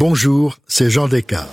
Bonjour, c'est Jean Descartes.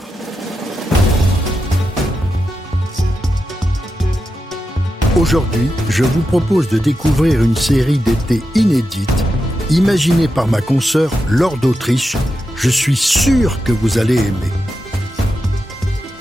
Aujourd'hui, je vous propose de découvrir une série d'été inédite, imaginée par ma consoeur Laure d'Autriche. Je suis sûr que vous allez aimer.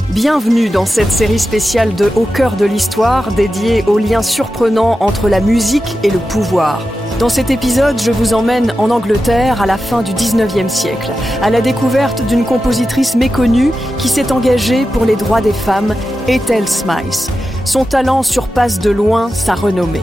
Bienvenue dans cette série spéciale de Au cœur de l'histoire dédiée aux liens surprenants entre la musique et le pouvoir. Dans cet épisode, je vous emmène en Angleterre à la fin du 19e siècle, à la découverte d'une compositrice méconnue qui s'est engagée pour les droits des femmes, Ethel Smythe. Son talent surpasse de loin sa renommée.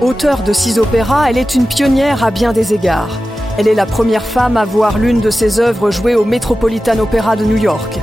Auteure de six opéras, elle est une pionnière à bien des égards. Elle est la première femme à voir l'une de ses œuvres jouer au Metropolitan Opera de New York.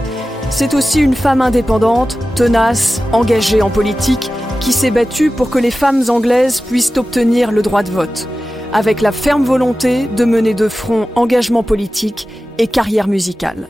C'est aussi une femme indépendante, tenace, engagée en politique, qui s'est battue pour que les femmes anglaises puissent obtenir le droit de vote avec la ferme volonté de mener de front engagement politique et carrière musicale.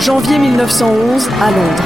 Janvier 1911 à Londres.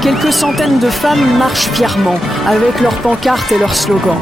Quelques centaines de femmes marchent fièrement avec leurs pancartes et leurs slogans.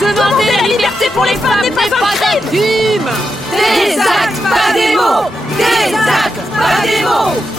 Demandez la liberté pour les femmes n'est pas un crime Des actes, pas des mots Des actes, pas des mots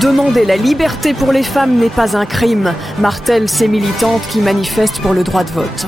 Demander la liberté pour les femmes n'est pas un crime, martèlent ces militantes qui manifestent pour le droit de vote.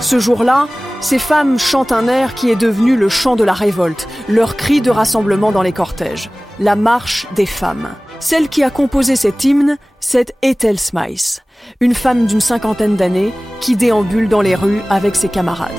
Ce jour-là, ces femmes chantent un air qui est devenu le chant de la révolte, leur cri de rassemblement dans les cortèges, la marche des femmes. Celle qui a composé cet hymne, c'est Ethel Smythe, une femme d'une cinquantaine d'années qui déambule dans les rues avec ses camarades.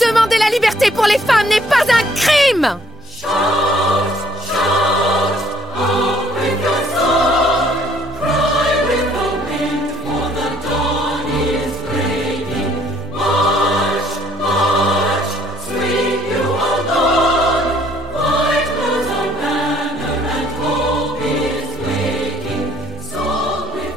Demander la liberté pour les femmes n'est pas un crime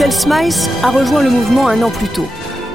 Ethel a rejoint le mouvement un an plus tôt,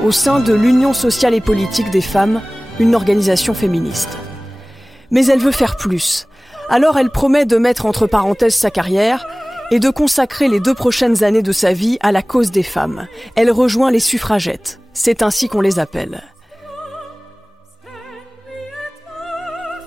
au sein de l'Union sociale et politique des femmes, une organisation féministe. Mais elle veut faire plus. Alors elle promet de mettre entre parenthèses sa carrière et de consacrer les deux prochaines années de sa vie à la cause des femmes. Elle rejoint les suffragettes. C'est ainsi qu'on les appelle.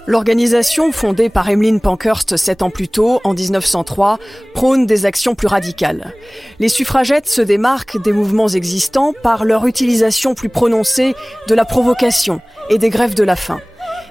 L'organisation, fondée par Emmeline Pankhurst sept ans plus tôt, en 1903, prône des actions plus radicales. Les suffragettes se démarquent des mouvements existants par leur utilisation plus prononcée de la provocation et des grèves de la faim.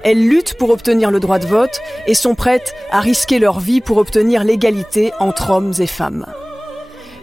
Elles luttent pour obtenir le droit de vote et sont prêtes à risquer leur vie pour obtenir l'égalité entre hommes et femmes.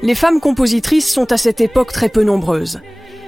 Les femmes compositrices sont à cette époque très peu nombreuses.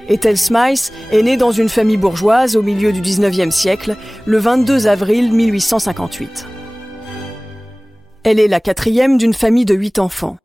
Ethel Smythe est née dans une famille bourgeoise au milieu du 19e siècle, le 22 avril 1858. Elle est la quatrième d'une famille de huit enfants.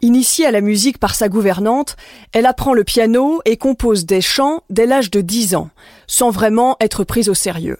Initiée à la musique par sa gouvernante, elle apprend le piano et compose des chants dès l'âge de 10 ans, sans vraiment être prise au sérieux.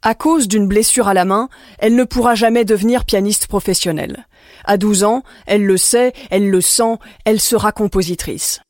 À cause d'une blessure à la main, elle ne pourra jamais devenir pianiste professionnelle. À 12 ans, elle le sait, elle le sent, elle sera compositrice.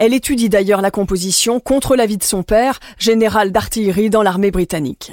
Elle étudie d'ailleurs la composition contre l'avis de son père, général d'artillerie dans l'armée britannique.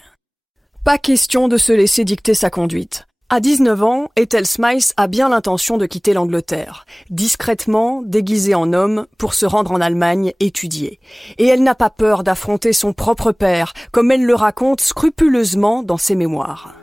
Pas question de se laisser dicter sa conduite. À 19 ans, Ethel Smythe a bien l'intention de quitter l'Angleterre, discrètement, déguisée en homme, pour se rendre en Allemagne étudier. Et elle n'a pas peur d'affronter son propre père, comme elle le raconte scrupuleusement dans ses mémoires.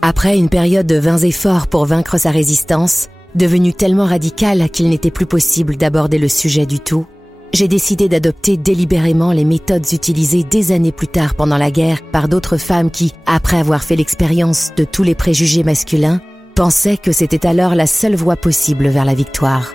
Après une période de vains efforts pour vaincre sa résistance, Devenu tellement radical qu'il n'était plus possible d'aborder le sujet du tout, j'ai décidé d'adopter délibérément les méthodes utilisées des années plus tard pendant la guerre par d'autres femmes qui, après avoir fait l'expérience de tous les préjugés masculins, pensaient que c'était alors la seule voie possible vers la victoire.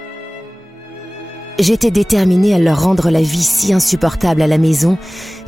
J'étais déterminée à leur rendre la vie si insupportable à la maison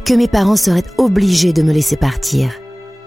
que mes parents seraient obligés de me laisser partir.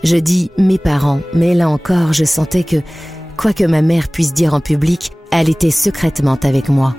Je dis mes parents, mais là encore, je sentais que Quoi que ma mère puisse dire en public, elle était secrètement avec moi.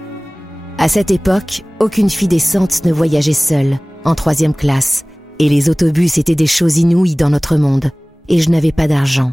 À cette époque, aucune fille décente ne voyageait seule, en troisième classe, et les autobus étaient des choses inouïes dans notre monde, et je n'avais pas d'argent.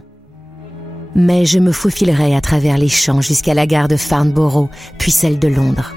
Mais je me faufilerai à travers les champs jusqu'à la gare de Farnborough, puis celle de Londres.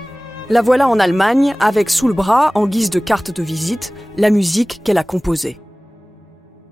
La voilà en Allemagne, avec sous le bras, en guise de carte de visite, la musique qu'elle a composée.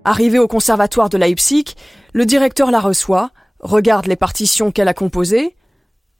Arrivée au conservatoire de Leipzig, le directeur la reçoit, regarde les partitions qu'elle a composées.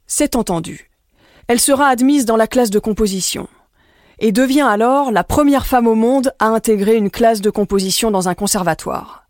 C'est entendu. Elle sera admise dans la classe de composition et devient alors la première femme au monde à intégrer une classe de composition dans un conservatoire.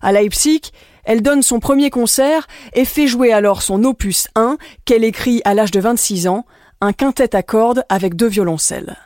À Leipzig, elle donne son premier concert et fait jouer alors son opus 1 qu'elle écrit à l'âge de 26 ans, un quintet à cordes avec deux violoncelles.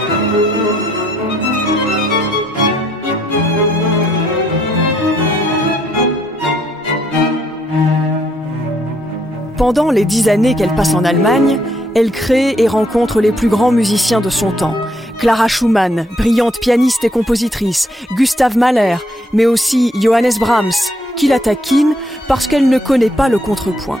Pendant les dix années qu'elle passe en Allemagne, elle crée et rencontre les plus grands musiciens de son temps. Clara Schumann, brillante pianiste et compositrice, Gustav Mahler, mais aussi Johannes Brahms, qui la taquine parce qu'elle ne connaît pas le contrepoint.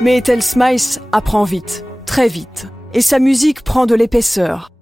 Mais Ethel Smythe apprend vite, très vite, et sa musique prend de l'épaisseur.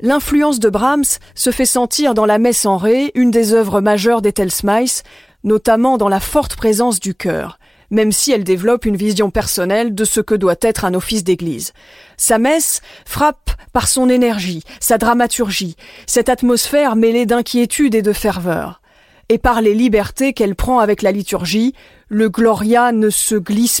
L'influence de Brahms se fait sentir dans la Messe en Ré, une des œuvres majeures d'Ethel Smythe, notamment dans la forte présence du chœur même si elle développe une vision personnelle de ce que doit être un office d'église. Sa messe frappe par son énergie, sa dramaturgie, cette atmosphère mêlée d'inquiétude et de ferveur. Et par les libertés qu'elle prend avec la liturgie, le Gloria ne se glisse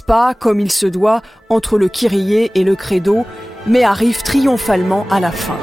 pas comme il se doit entre le Kyrie et le Credo, mais arrive triomphalement à la fin.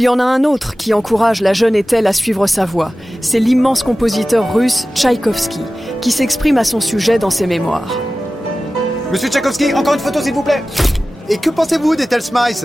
Il y en a un autre qui encourage la jeune Ethel à suivre sa voie. C'est l'immense compositeur russe Tchaïkovski, qui s'exprime à son sujet dans ses mémoires. Monsieur Tchaïkovski, encore une photo s'il vous plaît Et que pensez-vous d'Ethel Smythe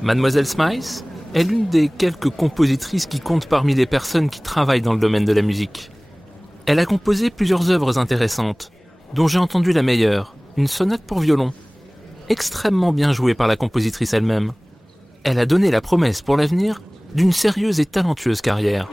Mademoiselle Smythe est l'une des quelques compositrices qui comptent parmi les personnes qui travaillent dans le domaine de la musique. Elle a composé plusieurs œuvres intéressantes, dont j'ai entendu la meilleure, une sonate pour violon, extrêmement bien jouée par la compositrice elle-même elle a donné la promesse pour l'avenir d'une sérieuse et talentueuse carrière.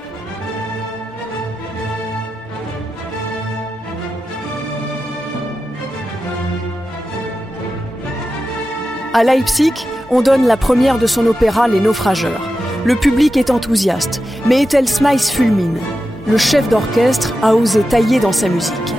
À Leipzig, on donne la première de son opéra Les Naufrageurs. Le public est enthousiaste, mais Ethel Smythe fulmine. Le chef d'orchestre a osé tailler dans sa musique.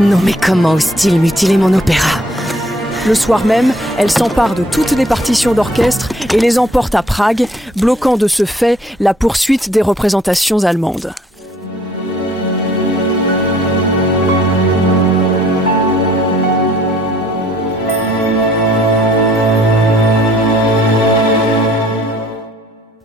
Non mais comment ose-t-il mutiler mon opéra? Le soir même, elle s'empare de toutes les partitions d'orchestre et les emporte à Prague, bloquant de ce fait la poursuite des représentations allemandes.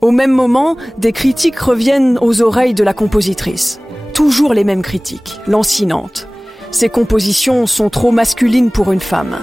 Au même moment, des critiques reviennent aux oreilles de la compositrice. Toujours les mêmes critiques, lancinantes. Ses compositions sont trop masculines pour une femme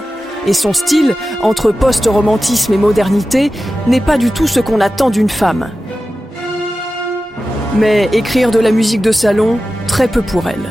et son style, entre post-romantisme et modernité, n'est pas du tout ce qu'on attend d'une femme. Mais écrire de la musique de salon, très peu pour elle.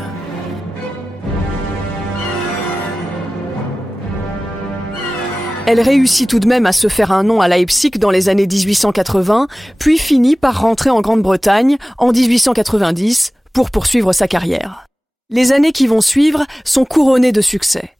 Elle réussit tout de même à se faire un nom à Leipzig dans les années 1880, puis finit par rentrer en Grande-Bretagne en 1890 pour poursuivre sa carrière. Les années qui vont suivre sont couronnées de succès.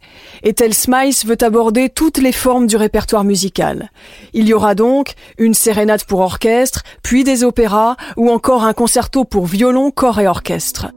Ethel Smythe veut aborder toutes les formes du répertoire musical. Il y aura donc une sérénade pour orchestre, puis des opéras, ou encore un concerto pour violon, corps et orchestre.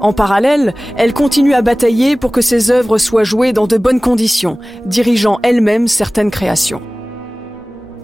En parallèle, elle continue à batailler pour que ses œuvres soient jouées dans de bonnes conditions, dirigeant elle-même certaines créations.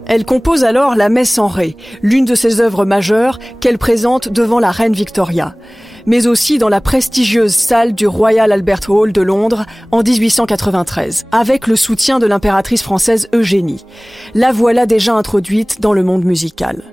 Elle compose alors la Messe en Ré, l'une de ses œuvres majeures qu'elle présente devant la reine Victoria. Mais aussi dans la prestigieuse salle du Royal Albert Hall de Londres en 1893, avec le soutien de l'impératrice française Eugénie. La voilà déjà introduite dans le monde musical.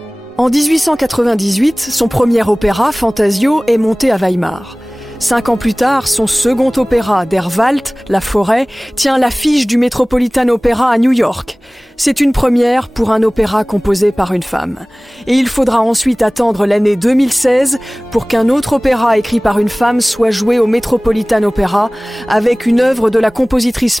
En 1898, son premier opéra, Fantasio, est monté à Weimar. Cinq ans plus tard, son second opéra, Der Wald, La Forêt, tient l'affiche du Metropolitan Opera à New York. C'est une première pour un opéra composé par une femme. Et il faudra ensuite attendre l'année 2016 pour qu'un autre opéra écrit par une femme soit joué au Metropolitan Opera avec une œuvre de la compositrice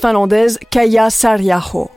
finlandaise Kaija Saariaho.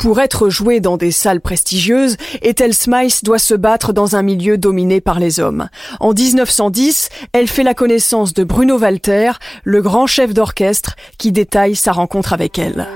Pour être joué dans des salles prestigieuses, Ethel Smythe doit se battre dans un milieu dominé par les hommes. En 1910, elle fait la connaissance de Bruno Walter, le grand chef d'orchestre, qui détaille sa rencontre avec elle.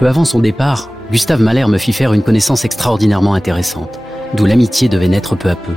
Peu avant son départ, Gustave Mahler me fit faire une connaissance extraordinairement intéressante, d'où l'amitié devait naître peu à peu.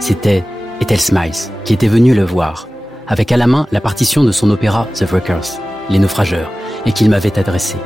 C'était Ethel Smythe qui était venue le voir, avec à la main la partition de son opéra The Wreckers, Les Naufrageurs, et qu'il m'avait adressé.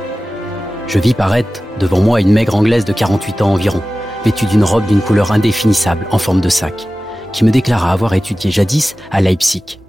Je vis paraître devant moi une maigre anglaise de 48 ans environ, vêtue d'une robe d'une couleur indéfinissable en forme de sac, qui me déclara avoir étudié jadis à Leipzig.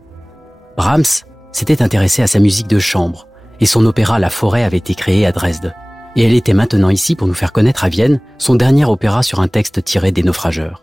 Brahms s'était intéressé à sa musique de chambre, et son opéra La Forêt avait été créé à Dresde. Et elle était maintenant ici pour nous faire connaître à Vienne son dernier opéra sur un texte tiré des naufrageurs.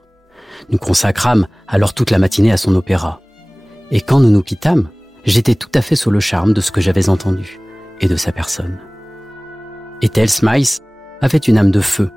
Nous consacrâmes alors toute la matinée à son opéra. Et quand nous nous quittâmes, j'étais tout à fait sous le charme de ce que j'avais entendu et de sa personne. Ethel Smythe avait une âme de feu.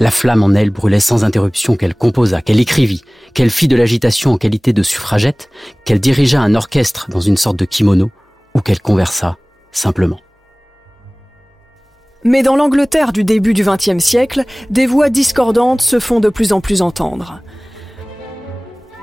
La flamme en elle brûlait sans interruption qu'elle composa, qu'elle écrivit, qu'elle fit de l'agitation en qualité de suffragette, qu'elle dirigea un orchestre dans une sorte de kimono, ou qu'elle conversa simplement. Mais dans l'Angleterre du début du XXe siècle, des voix discordantes se font de plus en plus entendre.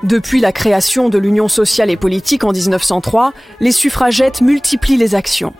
Depuis la création de l'Union sociale et politique en 1903, les suffragettes multiplient les actions.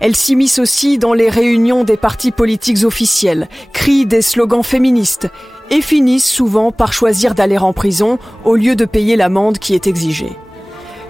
Elles s'immiscent aussi dans les réunions des partis politiques officiels, crient des slogans féministes et finissent souvent par choisir d'aller en prison au lieu de payer l'amende qui est exigée.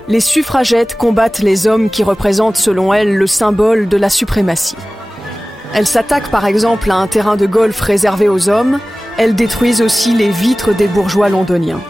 Les suffragettes combattent les hommes qui représentent selon elles le symbole de la suprématie. Elles s'attaquent par exemple à un terrain de golf réservé aux hommes, elles détruisent aussi les vitres des bourgeois londoniens.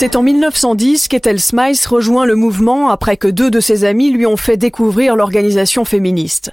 C'est en 1910 qu'Ethel Smythe rejoint le mouvement après que deux de ses amis lui ont fait découvrir l'organisation féministe.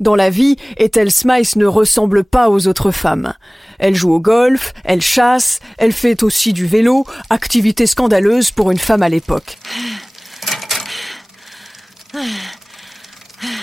Dans la vie, Ethel Smythe ne ressemble pas aux autres femmes. Elle joue au golf, elle chasse, elle fait aussi du vélo, activité scandaleuse pour une femme à l'époque.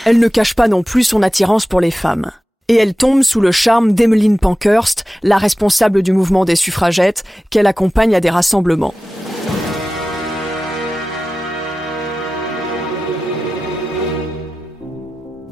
Elle ne cache pas non plus son attirance pour les femmes et elle tombe sous le charme d'Emmeline Pankhurst, la responsable du mouvement des suffragettes, qu'elle accompagne à des rassemblements.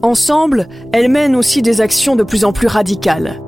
Ensemble, elles mènent aussi des actions de plus en plus radicales.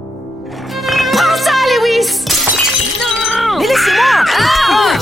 Prends ça, Lewis! Non! Mais laissez-moi! Ah,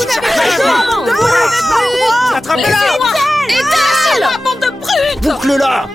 Attrapez-la bande Boucle-la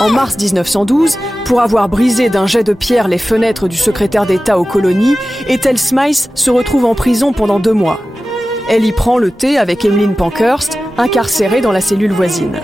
en mars 1912, pour avoir brisé d'un jet de pierre les fenêtres du secrétaire d'État aux colonies, Ethel Smythe se retrouve en prison pendant deux mois. Elle y prend le thé avec Emmeline Pankhurst, incarcérée dans la cellule voisine.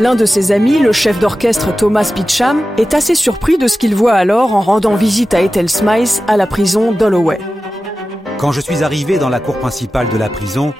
L'un de ses amis, le chef d'orchestre Thomas Beecham, est assez surpris de ce qu'il voit alors en rendant visite à Ethel Smythe à la prison d'Holloway. Quand je suis arrivé dans la cour principale de la prison,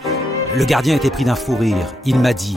le gardien était pris d'un fou rire. Il m'a dit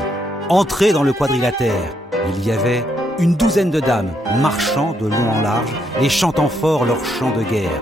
Entrez dans le quadrilatère. Il y avait une douzaine de dames marchant de long en large et chantant fort leur chant de guerre.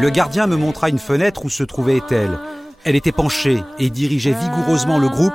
Le gardien me montra une fenêtre où se trouvait Ethel. Elle était penchée et dirigeait vigoureusement le groupe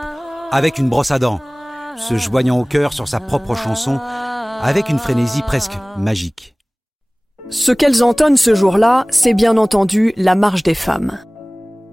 avec une brosse à dents, se joignant au cœur sur sa propre chanson avec une frénésie presque magique. Ce qu'elles entonnent ce jour-là, c'est bien entendu la marche des femmes.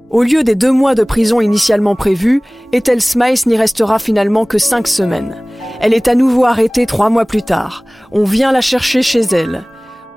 Au lieu des deux mois de prison initialement prévus, Ethel Smythe n'y restera finalement que cinq semaines. Elle est à nouveau arrêtée trois mois plus tard. On vient la chercher chez elle.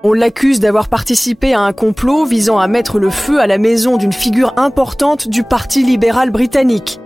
On l'accuse d'avoir participé à un complot visant à mettre le feu à la maison d'une figure importante du Parti libéral britannique.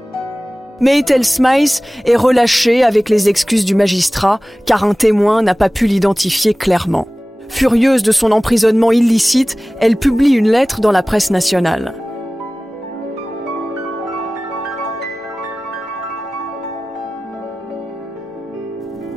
Mais Ethel Smythe est relâchée avec les excuses du magistrat car un témoin n'a pas pu l'identifier clairement. Furieuse de son emprisonnement illicite, elle publie une lettre dans la presse nationale.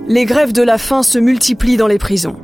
Les grèves de la faim se multiplient dans les prisons.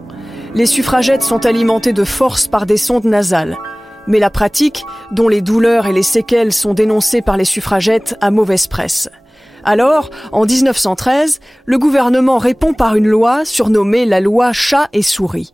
Les suffragettes sont alimentées de force par des sondes nasales. Mais la pratique, dont les douleurs et les séquelles sont dénoncées par les suffragettes, a mauvaise presse. Alors, en 1913, le gouvernement répond par une loi surnommée la loi chat et souris.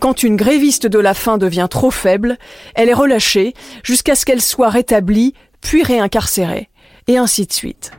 Quand une gréviste de la faim devient trop faible, elle est relâchée jusqu'à ce qu'elle soit rétablie, puis réincarcérée. Et ainsi de suite.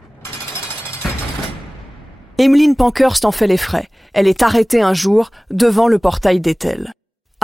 Emmeline Pankhurst en fait les frais. Elle est arrêtée un jour devant le portail d'Ethel.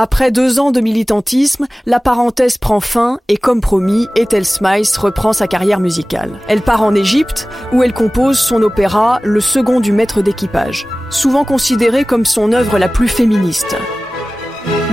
Après deux ans de militantisme, la parenthèse prend fin et comme promis, Ethel Smythe reprend sa carrière musicale. Elle part en Égypte où elle compose son opéra Le second du maître d'équipage, souvent considéré comme son œuvre la plus féministe.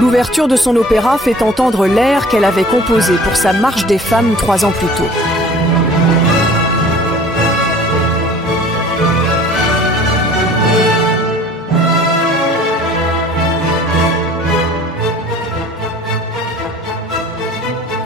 L'ouverture de son opéra fait entendre l'air qu'elle avait composé pour sa marche des femmes trois ans plus tôt.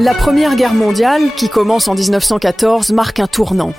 La Première Guerre mondiale, qui commence en 1914, marque un tournant.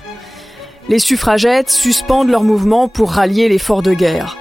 Les suffragettes suspendent leur mouvement pour rallier l'effort de guerre.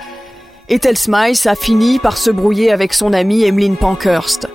Ethel Smythe a fini par se brouiller avec son amie Emmeline Pankhurst.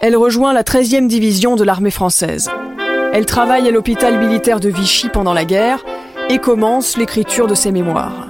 Elle rejoint la 13e division de l'armée française. Elle travaille à l'hôpital militaire de Vichy pendant la guerre et commence l'écriture de ses mémoires.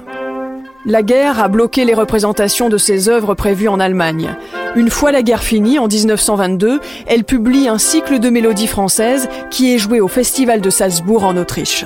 La guerre a bloqué les représentations de ses œuvres prévues en Allemagne. Une fois la guerre finie, en 1922, elle publie un cycle de mélodies françaises qui est joué au Festival de Salzbourg en Autriche.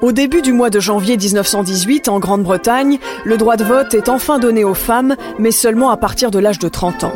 Au début du mois de janvier 1918, en Grande-Bretagne, le droit de vote est enfin donné aux femmes, mais seulement à partir de l'âge de 30 ans.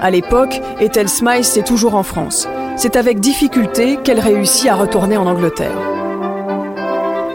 À l'époque, Ethel Smythe est toujours en France. C'est avec difficulté qu'elle réussit à retourner en Angleterre.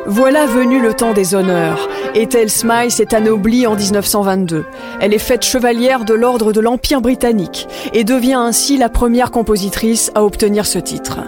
Voilà venu le temps des honneurs. Ethel Smythe est anoblie en 1922. Elle est faite chevalière de l'ordre de l'Empire britannique et devient ainsi la première compositrice à obtenir ce titre.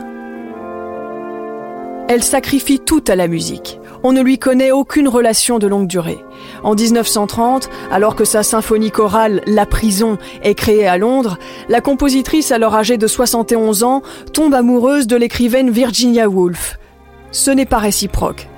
Elle sacrifie tout à la musique. On ne lui connaît aucune relation de longue durée. En 1930, alors que sa symphonie chorale La Prison est créée à Londres, la compositrice alors âgée de 71 ans tombe amoureuse de l'écrivaine Virginia Woolf. Ce n'est pas réciproque.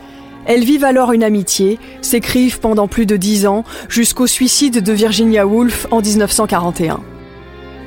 Elles vivent alors une amitié, s'écrivent pendant plus de dix ans, jusqu'au suicide de Virginia Woolf en 1941.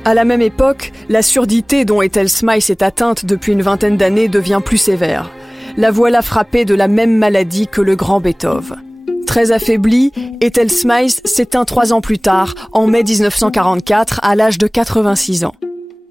À la même époque, la surdité dont Ethel Smythe est atteinte depuis une vingtaine d'années devient plus sévère. La voilà frappée de la même maladie que le grand Beethoven. Très affaiblie, Ethel Smythe s'éteint trois ans plus tard, en mai 1944, à l'âge de 86 ans.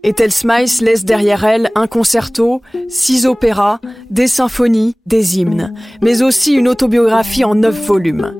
Ethel Smythe laisse derrière elle un concerto, six opéras, des symphonies, des hymnes, mais aussi une autobiographie en neuf volumes.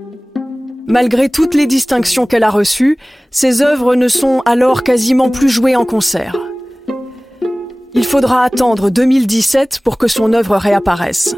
Malgré toutes les distinctions qu'elle a reçues, ses œuvres ne sont alors quasiment plus jouées en concert. Il faudra attendre 2017 pour que son œuvre réapparaisse.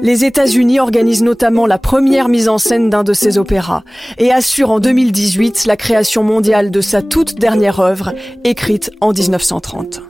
Les États-Unis organisent notamment la première mise en scène d'un de ses opéras et assurent en 2018 la création mondiale de sa toute dernière œuvre, écrite en 1930.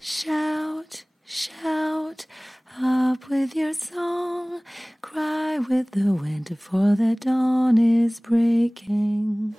Shout, shout, up with your song, cry with the wind for the dawn is breaking.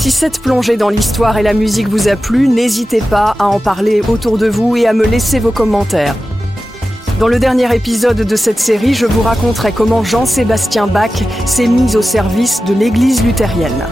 Si cette plongée dans l'histoire et la musique vous a plu, n'hésitez pas à en parler autour de vous et à me laisser vos commentaires. Dans le dernier épisode de cette série, je vous raconterai comment Jean-Sébastien Bach s'est mis au service de l'Église luthérienne.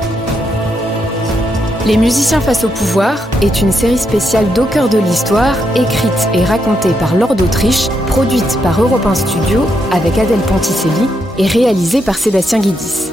Les musiciens face au pouvoir est une série spéciale d'au cœur de l'histoire, écrite et racontée par Lord d'Autriche, produite par Europe 1 Studio avec Adèle Ponticelli et réalisée par Sébastien Guidis.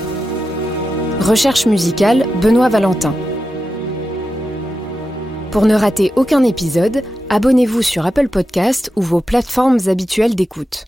Recherche musicale Benoît Valentin. Pour ne rater aucun épisode, abonnez-vous sur Apple Podcast ou vos plateformes habituelles d'écoute.